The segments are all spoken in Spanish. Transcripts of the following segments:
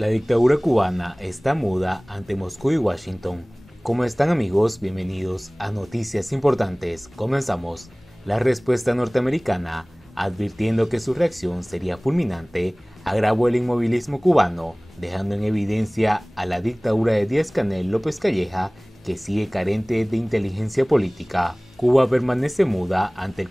La dictadura cubana está muda ante Moscú y Washington. ¿Cómo están amigos? Bienvenidos a Noticias Importantes. Comenzamos. La respuesta norteamericana, advirtiendo que su reacción sería fulminante, agravó el inmovilismo cubano, dejando en evidencia a la dictadura de Díaz-Canel López Calleja, que sigue carente de inteligencia política. Cuba permanece muda ante el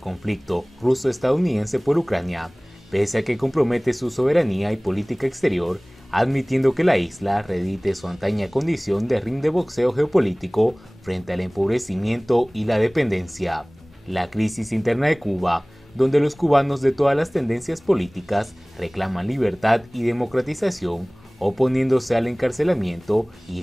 conflicto ruso-estadounidense por Ucrania, pese a que compromete su soberanía y política exterior admitiendo que la isla redite su antaña condición de ring de boxeo geopolítico frente al empobrecimiento y la dependencia. La crisis interna de Cuba, donde los cubanos de todas las tendencias políticas reclaman libertad y democratización, oponiéndose al encarcelamiento y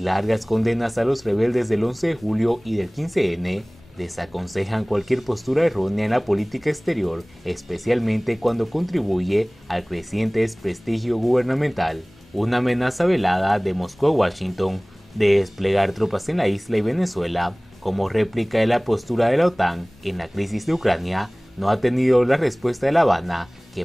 largas condenas a los rebeldes del 11 de julio y del 15N, desaconsejan cualquier postura errónea en la política exterior, especialmente cuando contribuye al creciente desprestigio gubernamental una amenaza velada de Moscú a Washington de desplegar tropas en la isla y Venezuela como réplica de la postura de la OTAN en la crisis de Ucrania no ha tenido la respuesta de La Habana, que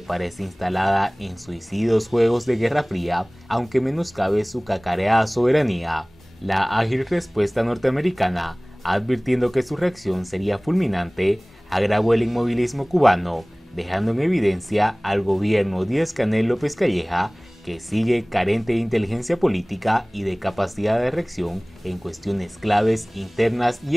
parece instalada en suicidos juegos de Guerra Fría, aunque menoscabe su cacareada soberanía. La ágil respuesta norteamericana, advirtiendo que su reacción sería fulminante, agravó el inmovilismo cubano, dejando en evidencia al gobierno Díaz-Canel López Calleja que sigue carente de inteligencia política y de capacidad de reacción en cuestiones claves internas y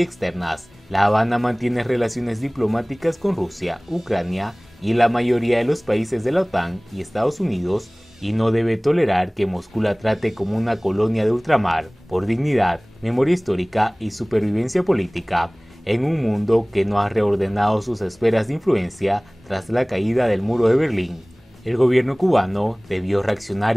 externas. La Habana mantiene relaciones diplomáticas con Rusia, Ucrania y la mayoría de los países de la OTAN y Estados Unidos y no debe tolerar que Moscú la trate como una colonia de ultramar por dignidad, memoria histórica y supervivencia política en un mundo que no ha reordenado sus esferas de influencia tras la caída del muro de Berlín. El gobierno cubano debió reaccionar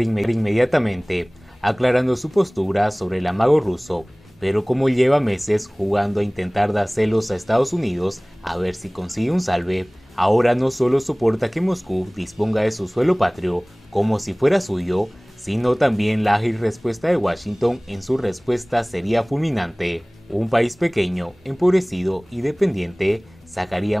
inmediatamente, aclarando su postura sobre el amago ruso, pero como lleva meses jugando a intentar dar celos a Estados Unidos a ver si consigue un salve, ahora no solo soporta que Moscú disponga de su suelo patrio como si fuera suyo, sino también la ágil respuesta de Washington en su respuesta sería fulminante. Un país pequeño, empobrecido y dependiente sacaría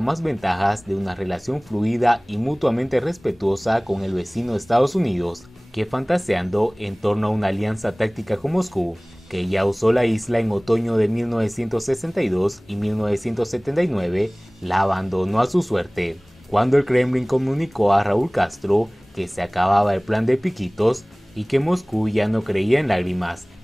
más ventajas de una relación fluida y mutuamente respetuosa con el vecino Estados Unidos que fantaseando en torno a una alianza táctica con Moscú, que ya usó la isla en otoño de 1962 y 1979, la abandonó a su suerte. Cuando el Kremlin comunicó a Raúl Castro que se acababa el plan de Piquitos y que Moscú ya no creía en lágrimas,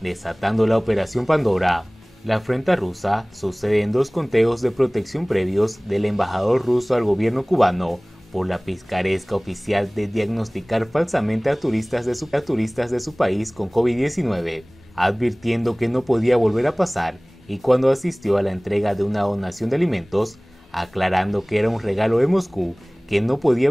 desatando la Operación Pandora. La afrenta rusa sucede en dos conteos de protección previos del embajador ruso al gobierno cubano por la picaresca oficial de diagnosticar falsamente a turistas de su, turistas de su país con COVID-19, advirtiendo que no podía volver a pasar y cuando asistió a la entrega de una donación de alimentos, aclarando que era un regalo de Moscú que no podía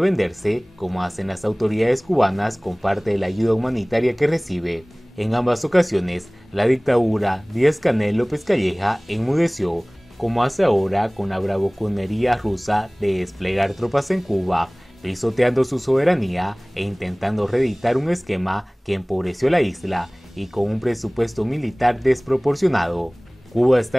venderse como hacen las autoridades cubanas con parte de la ayuda humanitaria que recibe. En ambas ocasiones, la dictadura Díaz-Canel López Calleja enmudeció, como hace ahora con la bravuconería rusa de desplegar tropas en Cuba, pisoteando su soberanía e intentando reeditar un esquema que empobreció la isla y con un presupuesto militar desproporcionado. Cuba está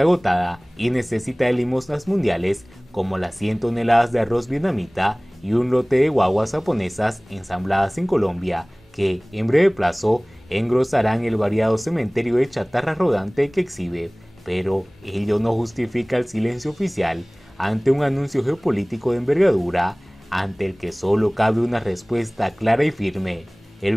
agotada y necesita de limosnas mundiales como las 100 toneladas de arroz vietnamita y un lote de guaguas japonesas ensambladas en Colombia que, en breve plazo, engrosarán el variado cementerio de chatarra rodante que exhibe, pero ello no justifica el silencio oficial ante un anuncio geopolítico de envergadura ante el que solo cabe una respuesta clara y firme. El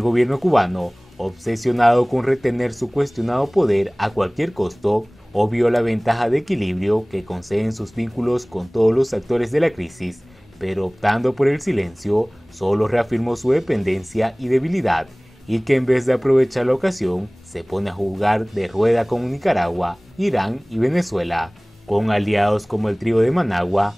gobierno cubano, obsesionado con retener su cuestionado poder a cualquier costo, obvió la ventaja de equilibrio que conceden sus vínculos con todos los actores de la crisis, pero optando por el silencio, solo reafirmó su dependencia y debilidad y que en vez de aprovechar la ocasión se pone a jugar de rueda con Nicaragua, Irán y Venezuela. Con aliados como el trío de Managua,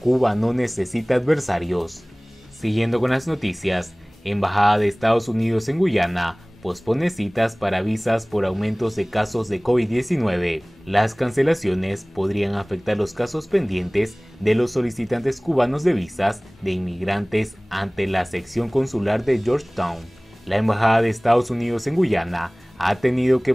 Cuba no necesita adversarios. Siguiendo con las noticias, Embajada de Estados Unidos en Guyana pospone citas para visas por aumentos de casos de COVID-19. Las cancelaciones podrían afectar los casos pendientes de los solicitantes cubanos de visas de inmigrantes ante la sección consular de Georgetown. La Embajada de Estados Unidos en Guyana ha tenido que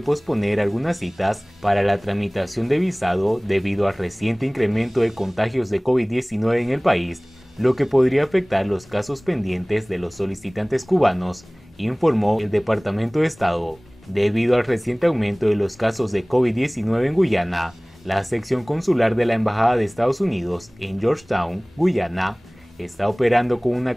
posponer algunas citas para la tramitación de visado debido al reciente incremento de contagios de COVID-19 en el país, lo que podría afectar los casos pendientes de los solicitantes cubanos, informó el Departamento de Estado. Debido al reciente aumento de los casos de COVID-19 en Guyana, la sección consular de la Embajada de Estados Unidos en Georgetown, Guyana, está operando con una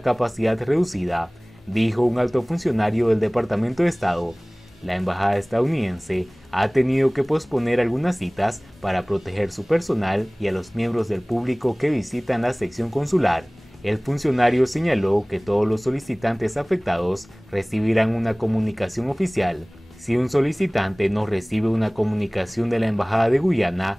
capacidad reducida, dijo un alto funcionario del Departamento de Estado. La embajada estadounidense ha tenido que posponer algunas citas para proteger su personal y a los miembros del público que visitan la sección consular. El funcionario señaló que todos los solicitantes afectados recibirán una comunicación oficial si un solicitante no recibe una comunicación de la Embajada de Guyana,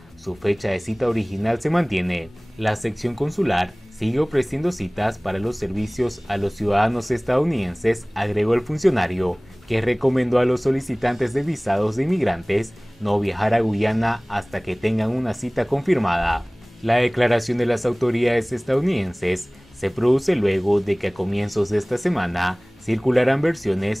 su fecha de cita original se mantiene. La sección consular sigue ofreciendo citas para los servicios a los ciudadanos estadounidenses, agregó el funcionario, que recomendó a los solicitantes de visados de inmigrantes no viajar a Guyana hasta que tengan una cita confirmada. La declaración de las autoridades estadounidenses se produce luego de que a comienzos de esta semana circularán versiones,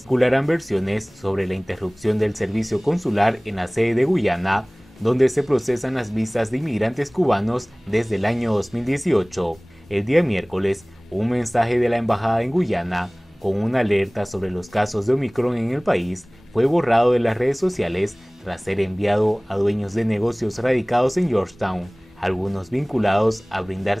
circularán versiones sobre la interrupción del servicio consular en la sede de Guyana, donde se procesan las visas de inmigrantes cubanos desde el año 2018. El día miércoles, un mensaje de la embajada en Guyana con una alerta sobre los casos de Omicron en el país fue borrado de las redes sociales tras ser enviado a dueños de negocios radicados en Georgetown, algunos vinculados a brindar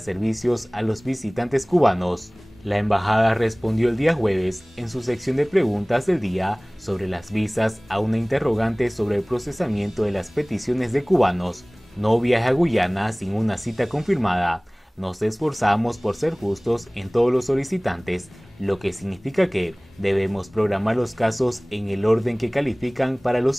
servicios a los visitantes cubanos. La embajada respondió el día jueves en su sección de preguntas del día sobre las visas a una interrogante sobre el procesamiento de las peticiones de cubanos. No viaje a Guyana sin una cita confirmada. Nos esforzamos por ser justos en todos los solicitantes, lo que significa que debemos programar los casos en el orden que califican para los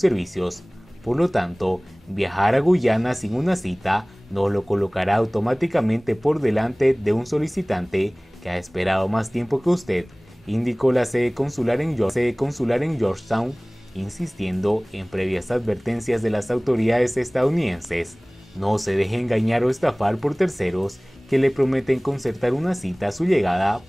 servicios. Por lo tanto, viajar a Guyana sin una cita no lo colocará automáticamente por delante de un solicitante que ha esperado más tiempo que usted, indicó la sede consular en, consular en Georgetown, insistiendo en previas advertencias de las autoridades estadounidenses. No se deje engañar o estafar por terceros que le prometen concertar una cita a su llegada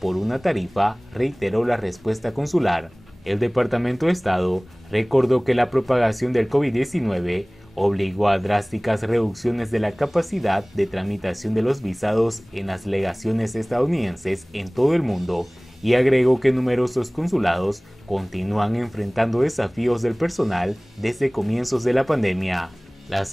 por una tarifa, reiteró la respuesta consular. El Departamento de Estado recordó que la propagación del COVID-19 obligó a drásticas reducciones de la capacidad de tramitación de los visados en las legaciones estadounidenses en todo el mundo y agregó que numerosos consulados continúan enfrentando desafíos del personal desde comienzos de la pandemia. Las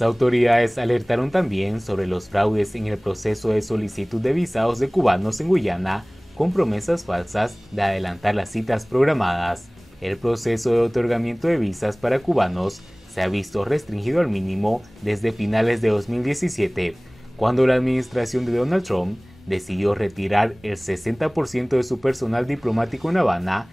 autoridades alertaron también sobre los fraudes en el proceso de solicitud de visados de cubanos en Guyana con promesas falsas de adelantar las citas programadas. El proceso de otorgamiento de visas para cubanos se ha visto restringido al mínimo desde finales de 2017, cuando la administración de Donald Trump decidió retirar el 60% de su personal diplomático en Habana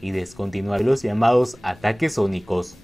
y descontinuar los llamados ataques sónicos